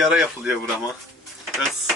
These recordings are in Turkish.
yara yapılıyor burama. Biraz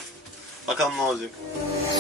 bakalım ne olacak.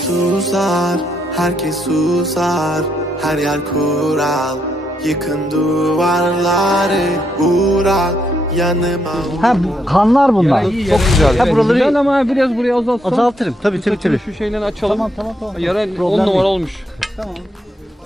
Susar, herkes susar Her yer kural Yıkın duvarları Uğra yanıma Ha bu kanlar bunlar. Çok güzel. Ha buraları Güzel ama biraz buraya azaltsan. azaltırım. Tabii tabii tabii. Şu şeyleri açalım. Tamam tamam tamam. Yara 10 Problem numara olmuş.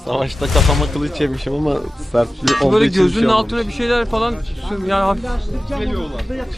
Savaşta kafama kılıç yemişim ama sert bir olduğu Böyle için bir gözünün şey altına bir şeyler falan sür- yani hafif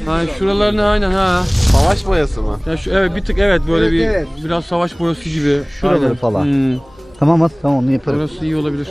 Ha şuralarını aynen ha. Savaş boyası mı? Ya şu evet bir tık evet böyle Evet, bir evet. biraz savaş boyası gibi. Şuraları Aynen. falan. Hmm, Tamam hadi tamam onu yaparım. Orası iyi olabilir.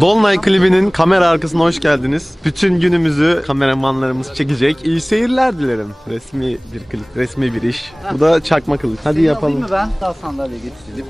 Dolunay klibinin kamera arkasına hoş geldiniz. Bütün günümüzü kameramanlarımız çekecek. İyi seyirler dilerim. Resmi bir klip, resmi bir iş. Bu da çakma kılıç. Hadi yapalım. mı ben? Daha sandalye getirdim.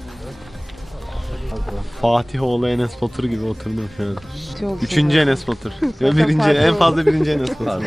Fatih oğlu Enes Batur gibi oturdum şu an. Üçüncü Enes Batur. Ve birinci, en fazla birinci Enes Batur.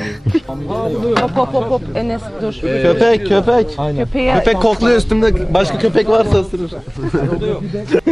Hop hop hop hop Enes dur. köpek, köpek. Köpeğe Köpek kokluyor üstümde. Başka köpek varsa ısırır.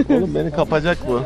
Oğlum beni kapacak bu.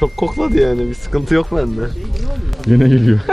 Çok kokladı yani. Bir sıkıntı yok bende. Yine geliyor.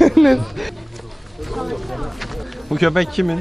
Bu köpek kimin?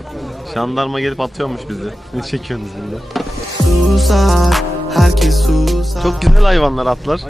Jandarma gelip atıyormuş bizi. Ne çekiyorsunuz bunda? Susar, herkes susar Çok güzel hayvanlar atlar.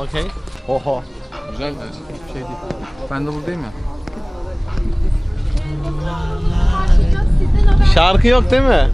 Okey. Oha. Güzel bir şey değil. Ben de buradayım ya. Şarkı yok değil mi?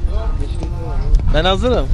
Ben hazırım.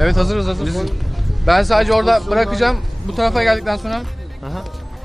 Evet hazırız hazırız. Ben sadece orada bırakacağım. Bu tarafa geldikten sonra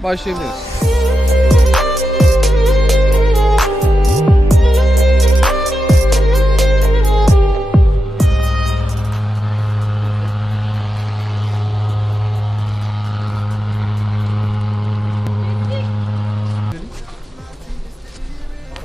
başlayabiliriz.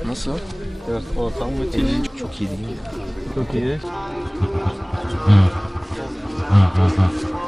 Nasıl? Evet, ortam müthiş. Çok iyi değil mi? Çok iyi.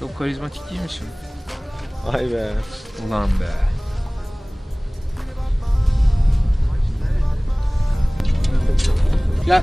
Çok karizmatik değil misin? Vay be. Ulan be. Gel.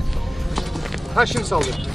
Ha şimdi saldır.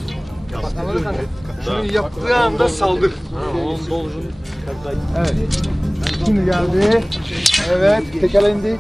Bak anladın mı? Şunu yaptığı anda saldır. Evet. Şimdi geldi. Evet. Tekerle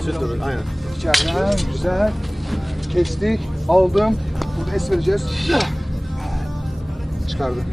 indi. Kestik. Aynen. İçeriden güzel. Kestik. Aldım. Burada es vereceğiz. Çıkardım.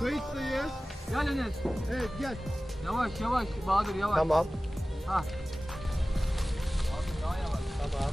Kayıttayız. Gel Enes. Evet gel. Yavaş yavaş Bahadır yavaş. Tamam. Ha. Tamam.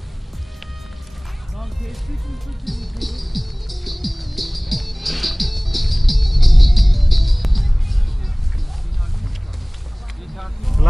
Tamam kestik mi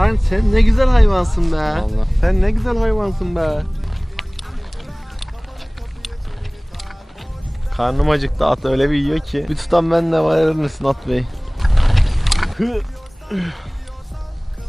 Lan sen ne güzel hayvansın be. Sen ne güzel hayvansın be. Karnım acıktı at öyle bir yiyor ki. Bir tutan ben de var mısın at bey?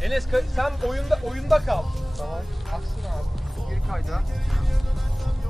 Enes sen oyunda oyunda kal. Tamam. Aksın abi. Geri kaydıra.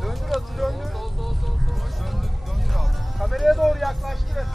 Döndür atı döndür. Sol sol sol sol. Döndür döndür abi. Kameraya doğru yaklaştırın.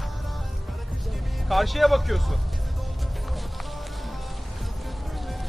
Karşıya bakıyorsun.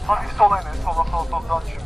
Hafif sola Enes. Sola sola sola sola düşün.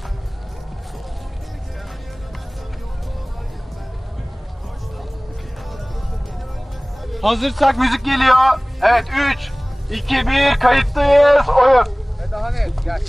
Hazırsak müzik geliyor. Evet 3 2 1 kayıttayız. Oyun. E daha ne? Gel.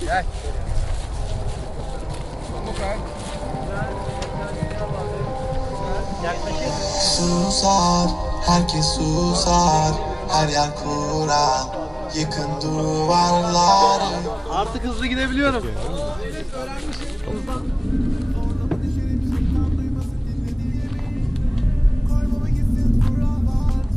Gel. Susar, herkes susar Her yer kural Yıkın duvarları Artık hızlı gidebiliyorum.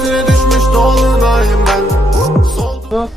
Üstüne düşmüş dolunayım ben Soldu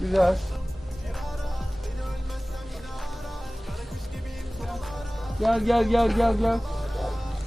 Güzel. Gel gel gel gel gel.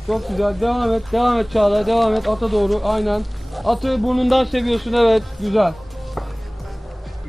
Çok güzel. Devam et. Devam et Çağla. Devam et. Ata doğru. Aynen. Atı burnundan seviyorsun. Evet. Güzel.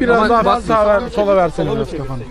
Biraz Aman, daha bak- sağa ver, sola versene biraz kafanı.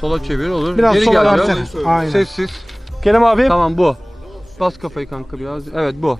Sola çevir olur. Biraz Geri sola gel versene. biraz. Aynen. Sessiz. Kerem abi. Tamam bu. Bas kafayı kanka biraz. Evet bu.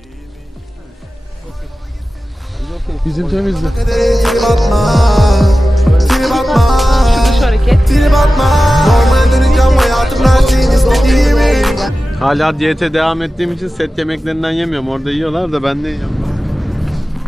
Bizim temizdi. Trip atma Trip atma Dış hareket. Trip atma Normal döneceğim hayatım her şeyin istediğimi Hala diyete devam ettiğim için set yemeklerinden yemiyorum. Orada yiyorlar da ben de yiyorum.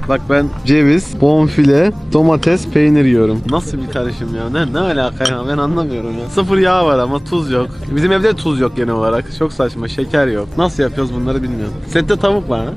Bak ben ceviz, bonfile, domates, peynir yiyorum. Nasıl bir karışım ya? Ne, ne alaka ya? Ben anlamıyorum ya. Sıfır yağ var ama tuz yok. Bizim evde de tuz yok genel olarak. Çok saçma. Şeker yok. Nasıl yapıyoruz bunları bilmiyorum. Sette tavuk var ha.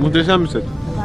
Muhteşem bir set.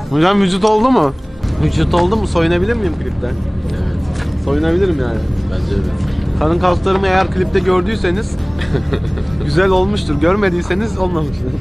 Hocam vücut oldu mu? Vücut oldu mu? Soyunabilir miyim klipte? Evet. Soyunabilirim yani. Bence evet. Karın kaslarımı eğer klipte gördüyseniz güzel olmuştur. Görmediyseniz olmamıştır.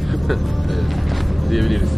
Diyebiliriz.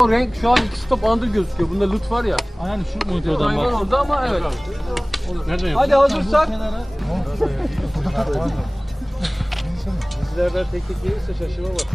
O renk şu an ikisi top andır gözüküyor. Bunda lut var ya. Aynen şu monitörden Aynen orada ama evet. Nereden Hadi hazırsak. Bizlerden tek tek gelirse şaşırma bak.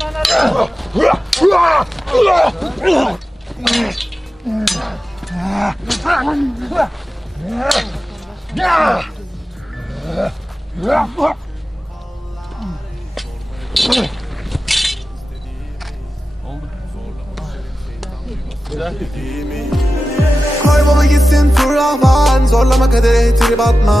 Kaybolu gitsin turahman Zorlama kadere trip atma.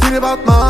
Trip atma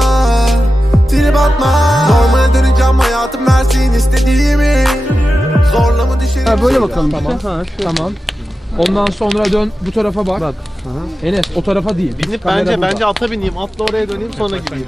Trip atma Normal döneceğim hayatım versin istediğimi Zorlama düşerim Ha, böyle bakalım tamam. Tamam. Ondan sonra dön bu tarafa bak. Bak. Enes o tarafa değil. Binip Kamera bence burada. bence ata bineyim. Atla oraya döneyim sonra gideyim.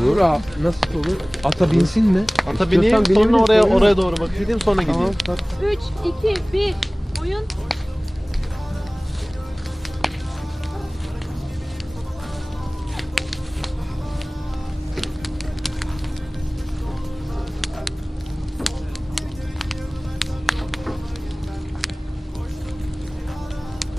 olur ha. Nasıl olur? Ata binsin mi? Ata bineyim sonra oraya oraya doğru bak gideyim sonra gideyim. 3, 2, 1. Oyun.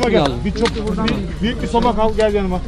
Gel gel. Bir çok bir, büyük bir somak al gel yanıma.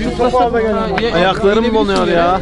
Bir sopa al da gel yanıma. Ayaklarım donuyor ya.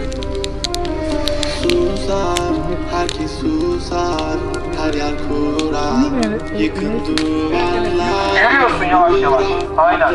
Susar, herkes susar Her yer kurar Yıkın duvarlar Geliyorsun yavaş yavaş. Aynen.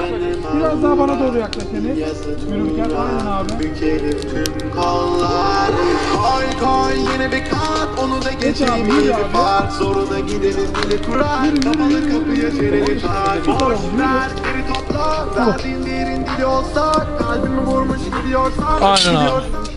Biraz daha bana doğru yaklaş. Yazı Yürürken aynen abi. Bükelim tüm kollar Koy koy yine bir kat Onu da geçeyim abi, iyi bir abi. fark Zoruna gidelim bile kurar Kapalı kapıya çeneni tak Boş ver geri topla Verdiğin değerin dili olsa Kalbimi vurmuş gidiyorsan Aynen abi.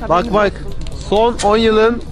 Bak bak. Son 10 yılın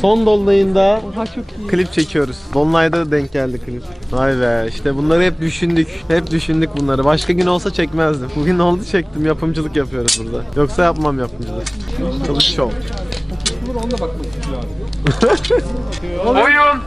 son dolunayında klip çekiyoruz. Dolunayda denk geldi klip. Vay be işte bunları hep düşündük. Hep düşündük bunları. Başka gün olsa çekmezdim. Bugün oldu çektim. Yapımcılık yapıyoruz burada. Yoksa yapmam yapımcılık. Kılıç Show. Oyun.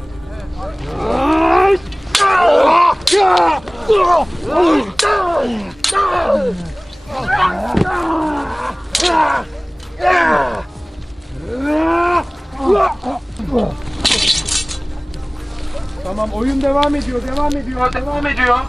Tamam oyun devam ediyor devam ediyor. Devam ediyor.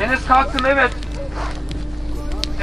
Enes kalktın evet.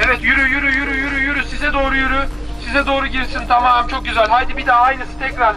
Evet yürü yürü yürü yürü yürü size doğru yürü. Size doğru girsin tamam çok güzel. Haydi bir daha aynısı tekrar.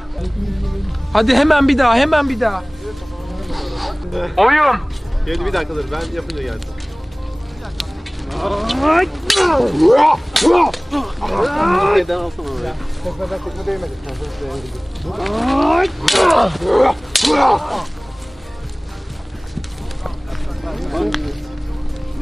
Hadi hemen bir daha hemen bir daha. Oyun. Gel bir dakika dur ben yapınca gelsin. Neden alsana oraya?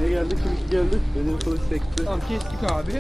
Ne geldi? Kim geldi? Benim kılıç sekti. Tamam kestik abi.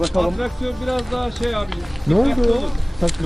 Bakalım. Atraksiyon biraz daha şey abi. Çarptı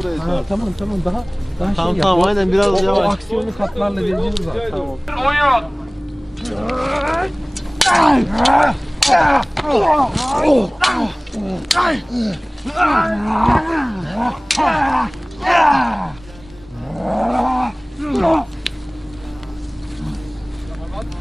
buraya çarptı. Tamam tamam daha daha Tamam tamam aynen biraz yavaş. aksiyonu katlarla vereceğiz zaten. Oyun.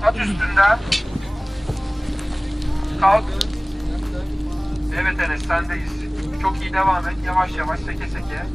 At üstünden. Kalk. Evet Enes sendeyiz. Çok iyi devam et. Yavaş yavaş seke seke.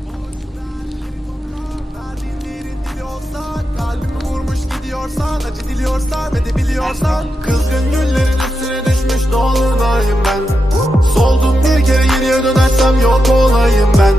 Diliyorsan, kalbimi vurmuş gidiyorsan Acı diliyorsan, edebiliyorsan Kızgın güllerin üstüne düşmüş dolunayım ben. Soldum bir kere geriye dönersem yok olayım ben.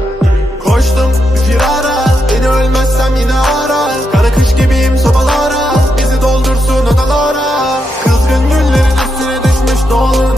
Koştum bir firara Beni ölmezsem yine ara. Kara kış gibiyim sobalara Bizi doldursun odalara. Kızgın güllerin üstüne düşmüş dolunayım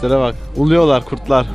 seslere bak. Uluyorlar kurtlar.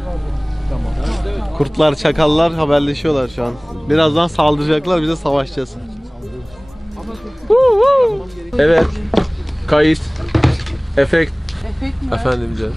Kurtlar, çakallar haberleşiyorlar şu an. Birazdan saldıracaklar, bize savaşacağız. Evet. Kayıt. Efekt. Efendim canım.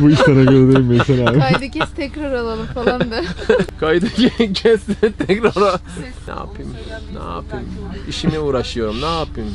Bu iş sana göre değil Veysel abi. Kaydı kes tekrar alalım falan da. Kaydı kes tekrar. ne yapayım? Ne yapayım? İşime uğraşıyorum. Ne yapayım?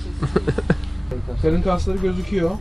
Karın kasları gözüküyor.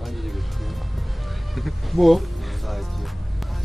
Bu.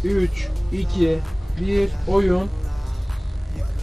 3, 2, 1, oyun.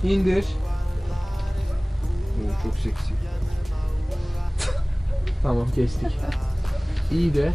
İndir. Oo, çok seksi. tamam kestik. İyi de.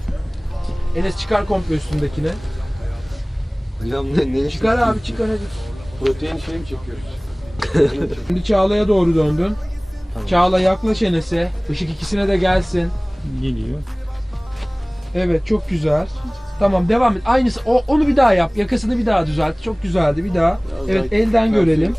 Enes çıkar komple üstündekini. Çıkar abi çıkar hadi. Protein şey mi çekiyoruz? Şimdi Çağla'ya doğru döndün. Çağla yaklaş Enes'e. Işık ikisine de gelsin. Geliyor. Evet çok güzel. Tamam devam et. Aynısı. O, onu bir daha yap. Yakasını bir daha düzelt. Çok güzeldi. Bir daha. Evet elden görelim.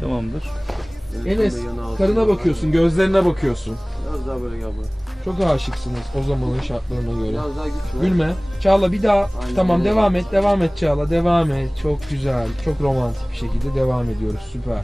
Tamamdır. Enes karına bakıyorsun. Gözlerine bakıyorsun. Biraz daha böyle gel buraya. Çok aşıksınız o zamanın şartlarına göre. Biraz daha gitme. Gülme. Çağla bir daha. Aynen Tamam devam et. Devam et Çağla. Devam et. Çok güzel. Çok romantik bir şekilde devam ediyoruz. Süper.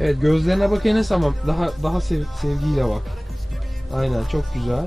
Evet gözlerine bak Enes ama daha daha sev- sevgiyle bak. Aynen çok güzel.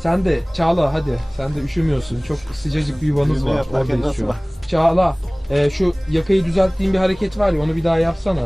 Sen de Çağla hadi. Sen de üşümüyorsun. Çok sıcacık bir yuvanız var. nasıl şu? Çağla e, şu yakayı düzelttiğin bir hareket var ya onu bir daha yapsana.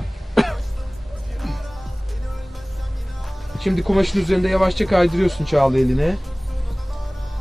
Şimdi kumaşın üzerinde yavaşça kaydırıyorsun Çağla elini.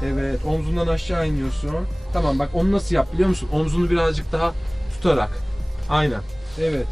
Evet, omzundan aşağı iniyorsun. Tamam bak onu nasıl yap biliyor musun? Omzunu birazcık daha tutarak. Aynen. Evet.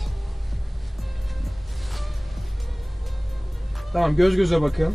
Tamam göz göze bakın.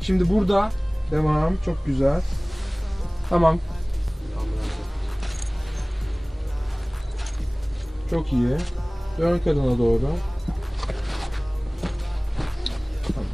Şimdi burada devam. Çok güzel. Tamam. Çok iyi. Dön kadına doğru. Tamam.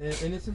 Ee, Enes'in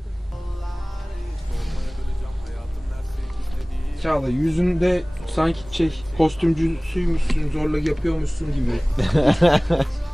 Çağla yüzünde sanki şey kostümcüsüymüşsün zorla yapıyormuşsun gibi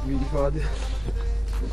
bir ifade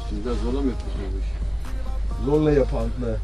Şimdi zorla mı yapıyorsun bu işi? zorla yapanla.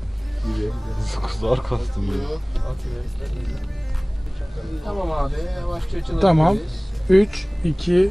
Zor kostüm. Tamam abi yavaşça açılabiliriz. Tamam. 3, 2,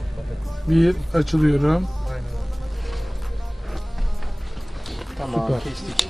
1 açılıyorum. Tamam Süper. kestik.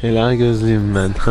Helal gözlüyüm ben.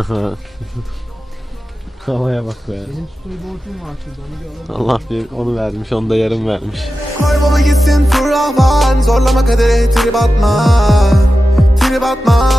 Havaya bak be. Benim storyboard'um var şurada. Allah bir onu vermiş, onu da yarım vermiş. Koy baba gitsin tur rahvan Zorlama kadere trip atma Trip atma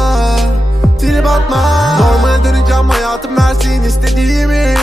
Trip atma Normal döneceğim hayatım versin istediğimi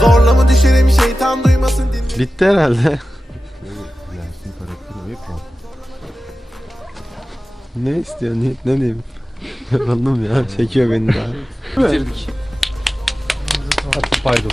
Zorla mı düşerim şeytan duymasın dinle Bitti herhalde. ne istiyor? Ne, ne diyeyim? Yoruldum ya. Çekiyor beni daha. Bitirdik. Pardon.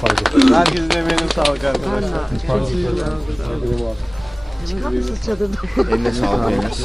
Pardon. Herkesin emeğine sağlık arkadaşlar. Eline sağlık Enes.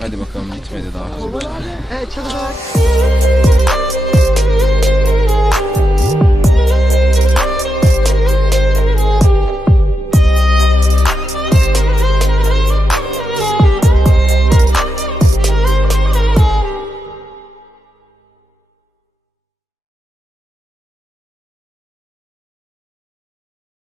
Hadi bakalım gitmedi daha. Evet çalı